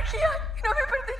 no me pertenezca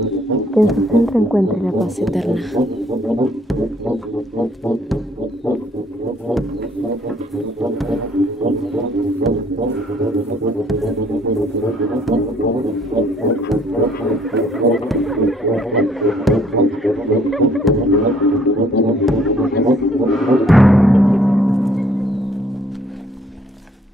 Que en su centro encuentre la paz eterna.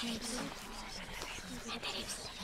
テレビテレビ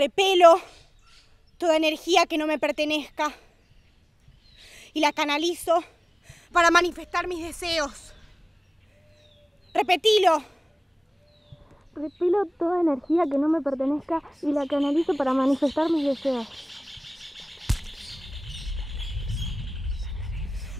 Repelo toda energía que no me pertenezca y la canalizo para manifestar mis deseos. Repetilo. Repelo toda energía que no me pertenezca y la canalizo para manifestar mis deseos.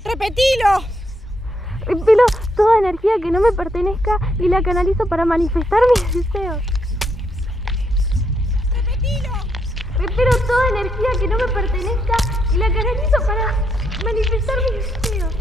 Repetilo. Repelo toda energía que no me pertenezca y la canalizo para manifestar mis deseos. Repelo toda energía que no me pertenezca y la canalizo para manifestar mis deseos.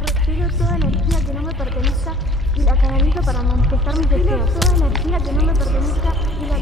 Repelo toda energía que no me pertenezca y la canalizo para manifestar mis deseos. toda energía que no me pertenezca y la